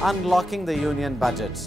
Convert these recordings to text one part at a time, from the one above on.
Unlocking the Union Budget,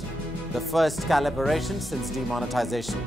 the first calibration since demonetization.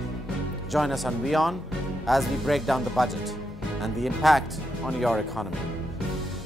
Join us on WION as we break down the budget and the impact on your economy.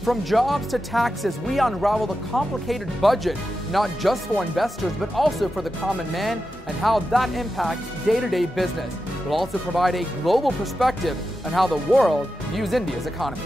From jobs to taxes, we unravel the complicated budget, not just for investors, but also for the common man and how that impacts day to day business. We'll also provide a global perspective on how the world views India's economy.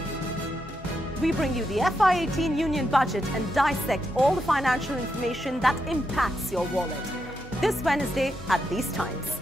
We bring you the FY18 Union Budget and dissect all the financial information that impacts your wallet. This Wednesday at these times.